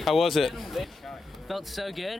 How was it? Felt so good.